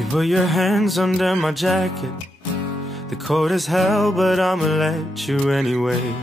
You put your hands under my jacket. The cold is hell, but I'ma let you anyway.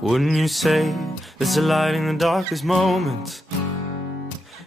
Wouldn't you say there's a light in the darkest moments?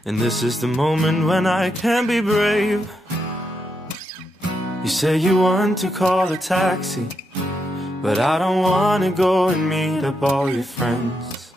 And this is the moment when I can be brave. You say you want to call a taxi, but I don't wanna go and meet up all your friends.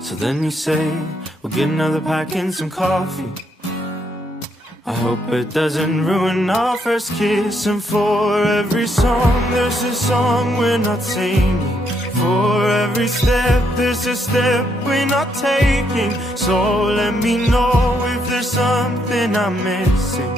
So then you say, we'll get another pack and some coffee. I hope it doesn't ruin our first kiss. And for every song there's a song we're not singing. For every step there's a step we're not taking. So let me know if there's something I'm missing.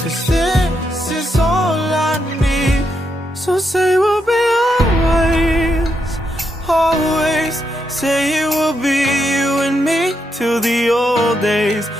Cause this is all I need. So say we'll be always, always. Say it will be you and me till the old days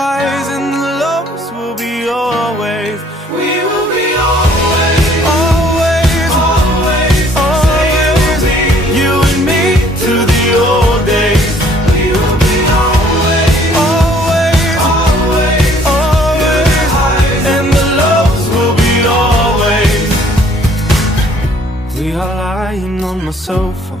We are lying on my sofa.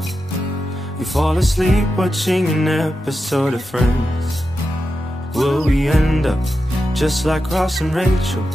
You fall asleep watching an episode of Friends. Will we end up just like Ross and Rachel?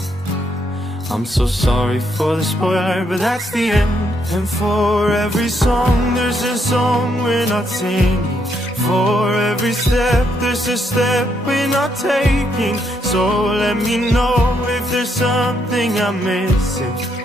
I'm so sorry for the spoiler, but that's the end. And for every song, there's a song we're not singing. For every step, there's a step we're not taking. So let me know if there's something I'm missing.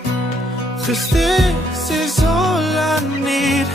Cause this is all I need.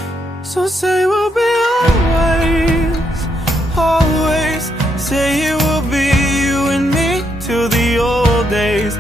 So say we'll be always, always. Say it will be you and me till the old days.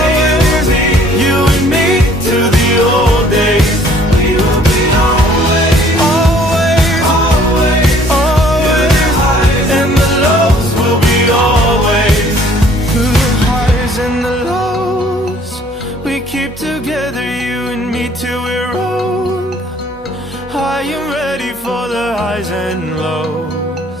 I am ready for the highs and lows.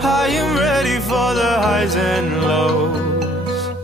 I am ready for the highs and lows.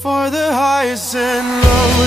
For the highs and lows.